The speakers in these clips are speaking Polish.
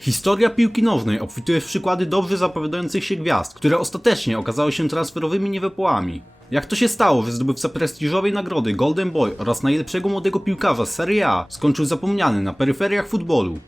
Historia piłki nożnej obfituje w przykłady dobrze zapowiadających się gwiazd, które ostatecznie okazały się transferowymi niewypłami. Jak to się stało, że zdobywca prestiżowej nagrody Golden Boy oraz najlepszego młodego piłkarza z Serie A skończył zapomniany na peryferiach futbolu?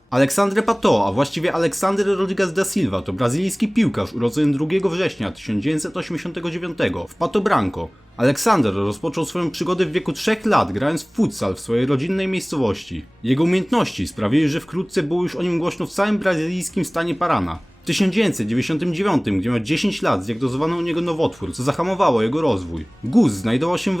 Alexandre Pato, a właściwie Alexander Rodriguez da Silva to brazylijski piłkarz urodzony 2 września 1989 w Pato Branco. Aleksander rozpoczął swoją przygodę w wieku 3 lat grając w futsal w swojej rodzinnej miejscowości. Jego umiejętności sprawiły, że wkrótce było już o nim głośno w całym brazylijskim stanie Parana. W 1999, gdzie miał 10 lat, zdiagnozowano u niego nowotwór, co zahamowało jego rozwój. Guz znajdował się w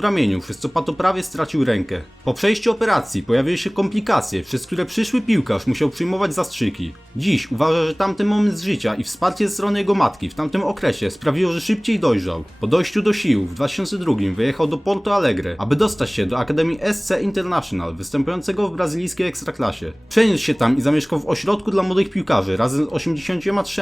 ramieniu, przez co Pato prawie stracił rękę. Po przejściu operacji pojawiły się komplikacje, przez które przyszły piłkarz musiał przyjmować zastrzyki. Dziś uważa, że tamten moment z życia i wsparcie ze strony jego matki w tamtym okresie sprawiło, że szybciej dojrzał. Po dojściu do sił w 2002 wyjechał do Porto Alegre, aby dostać się do Akademii SC International, występującego w brazylijskiej ekstraklasie. Przeniósł się tam i zamieszkał w ośrodku dla młodych piłkarzy razem z 83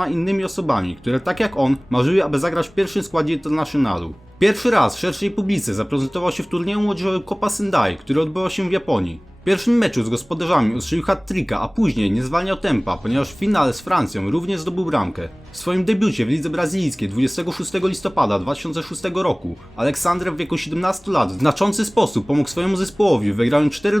innymi osobami, które tak jak on marzyły, aby zagrać w pierwszym składzie Internationalu. Pierwszy raz szerszej publice zaprezentował się w turnieju młodzieżowym Copa Sendai, który odbywał się w Japonii. W pierwszym meczu z gospodarzami ustrzelił hat-tricka, a później nie zwalniał tempa, ponieważ w finale z Francją również zdobył bramkę. W swoim debiucie w lidze brazylijskiej 26 listopada 2006 roku Aleksander w wieku 17 lat w znaczący sposób pomógł swojemu zespołowi, wygrając 4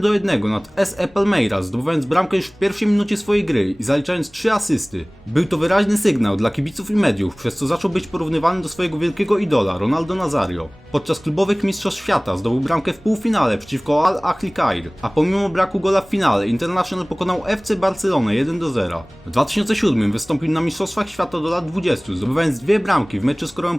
do 1 nad SE Palmeiras, zdobywając bramkę już w pierwszej minucie swojej gry i zaliczając 3 asysty. Był to wyraźny sygnał dla kibiców i mediów, przez co zaczął być porównywany do swojego wielkiego idola Ronaldo Nazario. Podczas klubowych mistrzostw świata zdobył bramkę w półfinale przeciwko Al Ahli Kair, a pomimo braku gola w finale International pokonał FC Barcelonę 1 do 0. W 2007 wystąpił na mistrzostwach świata do lat 20, zdobywając dwie bramki w meczu z Koreą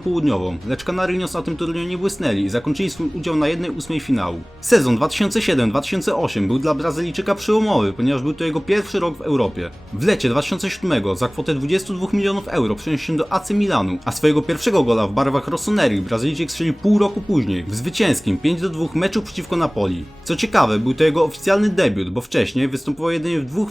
Południową, lecz Canarynios na tym turnieju nie błysnęli i zakończyli swój udział na 1-8 finału. Sezon 2007-2008 był dla Brazylijczyka przełomowy, ponieważ był to jego pierwszy rok w Europie. W lecie 2007 za kwotę 22 milionów euro przeniósł się do AC Milanu, a swojego pierwszego gola w barwach Rossoneri Brazylijczyk strzelił pół roku później, w zwycięskim 5 do 2 meczu przeciwko Napoli. Co ciekawe, był to jego oficjalny debiut, bo wcześniej występował jedynie w dwóch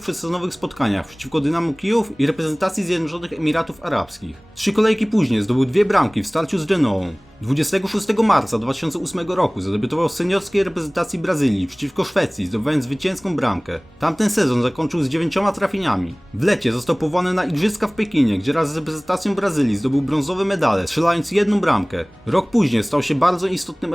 przedsezonowych spotkaniach przeciwko Dynamo Kijów i reprezentacji Zjednoczonych Emiratów Arabskich. Trzy kolejki później zdobył dwie bramki w starciu z Genoą. 26 marca 2008 roku zadebiutował w seniorskiej reprezentacji Brazylii przeciwko Szwecji, zdobywając zwycięską bramkę. Tamten sezon zakończył z dziewięcioma trafieniami. W lecie został powołany na Igrzyska w Pekinie, gdzie raz z reprezentacją Brazylii zdobył brązowe medale, strzelając jedną bramkę. Rok później stał się bardzo istotnym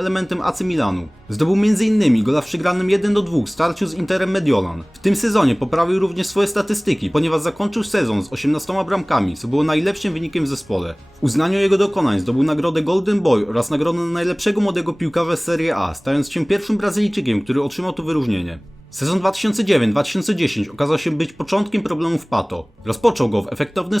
elementem AC Milanu. Zdobył m.in. gola w przegranym 1-2 starciu z Interem Mediolan. W tym sezonie poprawił również swoje statystyki, ponieważ zakończył sezon z 18 bramkami, co było najlepszym wynikiem w zespole. W uznaniu jego dokonań zdobył nagrodę Golden Boy oraz nagrodę na najlepszego młodego piłkarza z Serie A, stając się pierwszym Brazylijczykiem, który otrzymał to wyróżnienie. Sezon 2009-2010 okazał się być początkiem problemów Pato. Rozpoczął go w efektowny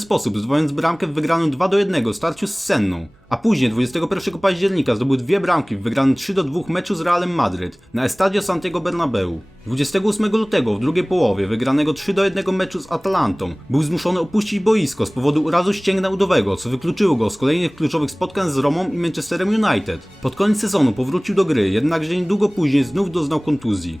sposób, zdobywając bramkę w wygranym 2 do 1 starciu z Senną, a później 21 października zdobył dwie bramki w wygranym 3 do 2 meczu z Realem Madryt na Estadio Santiago Bernabeu. 28 lutego w drugiej połowie wygranego 3 do 1 meczu z Atalantą był zmuszony opuścić boisko z powodu urazu ścięgna udowego, co wykluczyło go z kolejnych kluczowych spotkań z Romą i Manchesterem United. Pod koniec sezonu powrócił do gry, jednakże niedługo później znów doznał kontuzji.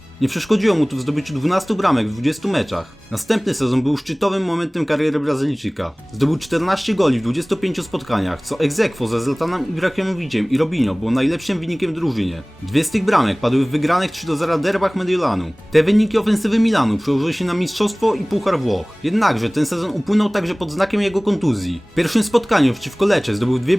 Nie przeszkodziło mu to w zdobyciu 12 bramek w 20 meczach. Następny sezon był szczytowym momentem kariery Brazylijczyka. Zdobył 14 goli w 25 spotkaniach, co ex aequo ze Zlatanem Ibrahimoviciem i Robinho było najlepszym wynikiem w drużynie. Dwie z tych bramek padły w wygranych 3 do 0 derbach Mediolanu. Te wyniki ofensywy Milanu przełożyły się na mistrzostwo i puchar Włoch. Jednakże ten sezon upłynął także pod znakiem jego kontuzji. W pierwszym spotkaniu przeciwko Lecze zdobył dwie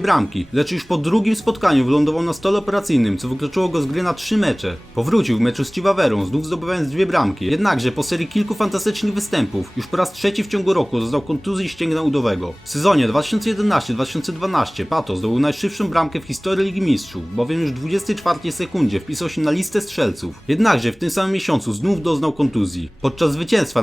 bramki, lecz już po drugim spotkaniu wylądował na stole operacyjnym, co wykluczyło go z gry na trzy mecze. Powrócił w meczu z Ciwaverą, znów zdobywając dwie bramki. Jednakże po serii kilku fantastycznych występów, już po raz trzeci w ciągu roku doznał kontuzji ścięgna udowego. W sezonie 2011-2012 Pato zdobył najszybszą bramkę w historii Ligi Mistrzów, bowiem już w 24 sekundzie wpisał się na listę strzelców. Jednakże w tym samym miesiącu znów doznał kontuzji. Podczas zwycięstwa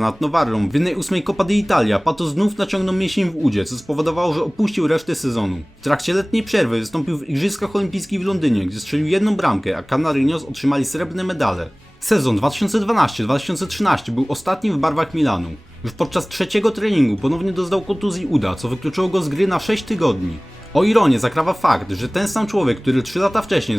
nad Nowarą w 1-8 Coppa d'Italia Pato znów naciągnął mięsień w udzie, co spowodowało, że opuścił resztę sezonu. W trakcie letniej przerwy wystąpił w Igrzyskach Olimpijskich w Londynie, gdzie strzelił jedną bramkę, a Canarynios otrzymali srebrne medale. Sezon 2012-2013 był ostatnim w barwach Milanu. Już podczas trzeciego treningu ponownie doznał kontuzji uda, co wykluczyło go z gry na 6 tygodni. O ironię zakrawa fakt, że ten sam człowiek, który 3 lata wcześniej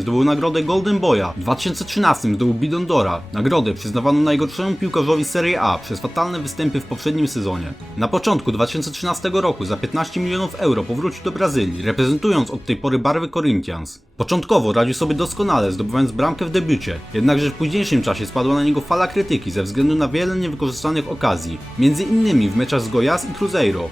zdobył nagrodę Golden Boya, w 2013 zdobył Bidon d'Ora, nagrodę przyznawaną najgorszemu piłkarzowi Serie A przez fatalne występy w poprzednim sezonie. Na początku 2013 roku za 15 milionów euro powrócił do Brazylii, reprezentując od tej pory barwy Corinthians. Początkowo radził sobie doskonale, zdobywając bramkę w debiucie, jednakże w późniejszym czasie spadła na niego fala krytyki ze względu na wiele niewykorzystanych okazji, między innymi w meczach z Goiás i Cruzeiro.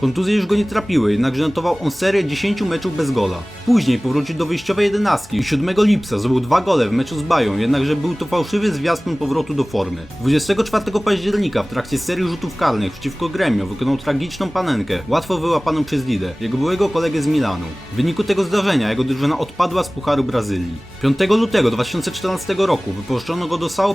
Kontuzje już go nie trapiły, jednakże notował on serię 10 meczów bez gola. Później powrócił do wyjściowej jedenastki i 7 lipca zdobył dwa gole w meczu z Bają, jednakże był to fałszywy zwiastun powrotu do formy. 24 października w trakcie serii rzutów karnych przeciwko Gremio wykonał tragiczną panenkę, łatwo wyłapaną przez Lidę, jego byłego kolegę z Milanu. W wyniku tego zdarzenia jego drużyna odpadła z Pucharu Brazylii. 5 lutego 2014 roku wypożyczono go do São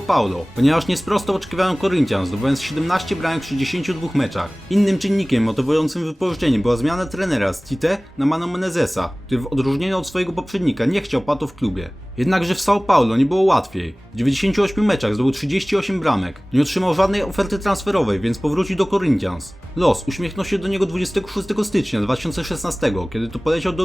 Paulo, ponieważ nie sprostał oczekiwaniom Corinthians, zdobywając 17 bramek w 62 meczach. Innym czynnikiem motywującym wypożyczenie była zmiana trenera z Tite na Mano Menezesa, który w odróżnieniu od swojego poprzednika nie chciał Pato w klubie. Jednakże w São Paulo nie było łatwiej. W 98 meczach zdobył 38 bramek. Nie otrzymał żadnej oferty transferowej, więc powrócił do Corinthians. Los uśmiechnął się do niego 26 stycznia 2016, kiedy to poleciał do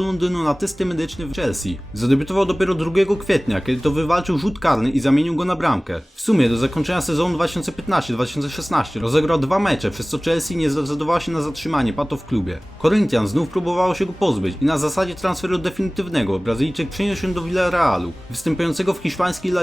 Londynu na testy medyczne w Chelsea. Zadebiutował dopiero 2 kwietnia, kiedy to wywalczył rzut karny i zamienił go na bramkę. W sumie do zakończenia sezonu 2015-2016 rozegrał dwa mecze, przez co Chelsea nie zdecydowała się na zatrzymanie Pato w klubie. Corinthians znów próbowało się go pozbyć i na zasadzie transferu definitywnego Brazylijczyk przeniósł się do Villarrealu, występującego w hiszpańskiej La.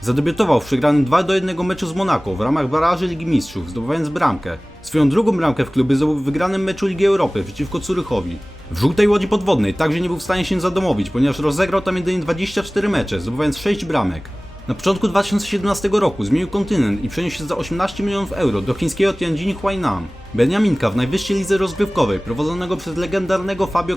Zadebiutował w przegranym 2 do 1 meczu z Monaco w ramach baraży Ligi Mistrzów, zdobywając bramkę. Swoją drugą bramkę w klubie zdobył w wygranym meczu Ligi Europy przeciwko Curychowi. W żółtej łodzi podwodnej także nie był w stanie się zadomowić, ponieważ rozegrał tam jedynie 24 mecze, zdobywając 6 bramek. Na początku 2017 roku zmienił kontynent i przeniósł się za 18 milionów euro do chińskiego Tianjin Huainan. Beniaminka w najwyższej lidze rozgrywkowej, prowadzonego przez legendarnego Fabio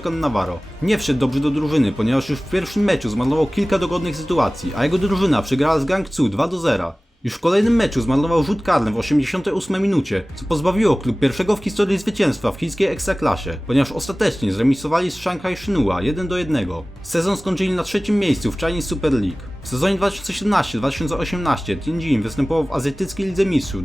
Cannavaro. Nie wszedł dobrze do drużyny, ponieważ już w pierwszym meczu zmarnował kilka dogodnych sytuacji, a jego drużyna przegrała z Gangsu 2 do 0. Już w kolejnym meczu zmarnował rzut karny w 88 minucie, co pozbawiło klub pierwszego w historii zwycięstwa w chińskiej ekstraklasie, ponieważ ostatecznie zremisowali z Shanghai Shenhua 1 do 1. Sezon skończyli na trzecim miejscu w Chinese Super League. W sezonie 2017-2018 Tianjin występował w azjatyckiej Lidze Mistrzów,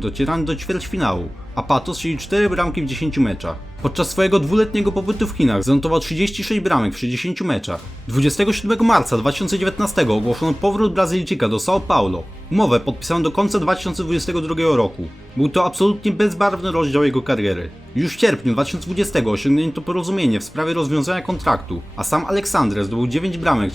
docierając do ćwierćfinału, a Pato strzelił 4 bramki w 10 meczach. Podczas swojego dwuletniego pobytu w Chinach zanotował 36 bramek w 60 meczach. 27 marca 2019 ogłoszono powrót Brazylijczyka do São Paulo. Umowę podpisano do końca 2022 roku. Był to absolutnie bezbarwny rozdział jego kariery. Już w sierpniu 2020 osiągnięto porozumienie w sprawie rozwiązania kontraktu, a sam Aleksandre zdobył 9 bramek w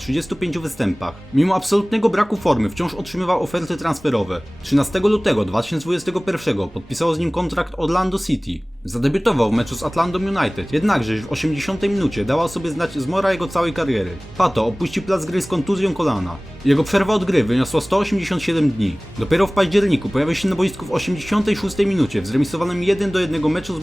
35 występach. Mimo absolutnego braku formy wciąż otrzymywał oferty transferowe. 13 lutego 2021 podpisało z nim kontrakt Orlando City. Zadebiutował w meczu z Atlantą United, jednakże w 80 minucie dała sobie znać zmora jego całej kariery. Pato opuścił plac gry z kontuzją kolana. Jego przerwa od gry wyniosła 187 dni. Dopiero w październiku pojawił się na boisku w 86 minucie w zremisowanym 1 do 1 meczu z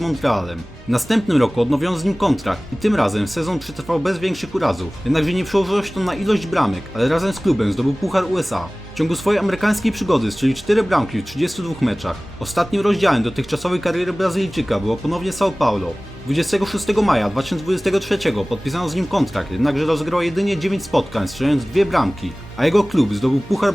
Montrealem. W następnym roku odnowiono z nim kontrakt i tym razem sezon przetrwał bez większych urazów. Jednakże nie przełożyło się to na ilość bramek, ale razem z klubem zdobył Puchar USA. W ciągu swojej amerykańskiej przygody strzelił 4 bramki w 32 meczach. Ostatnim rozdziałem dotychczasowej kariery Brazylijczyka było ponownie São Paulo. 26 maja 2023 podpisano z nim kontrakt, jednakże rozegrał jedynie 9 spotkań, strzelając dwie bramki, a jego klub zdobył Puchar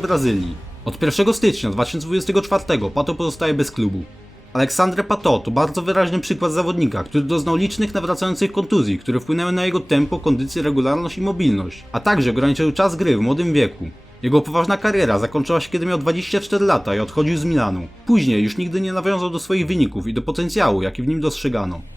Brazylii. Od 1 stycznia 2024 Pato pozostaje bez klubu. Aleksandre Pato to bardzo wyraźny przykład zawodnika, który doznał licznych nawracających kontuzji, które wpłynęły na jego tempo, kondycję, regularność i mobilność, a także ograniczyły czas gry w młodym wieku. Jego poważna kariera zakończyła się kiedy miał 24 lata i odchodził z Milanu. Później już nigdy nie nawiązał do swoich wyników i do potencjału, jaki w nim dostrzegano.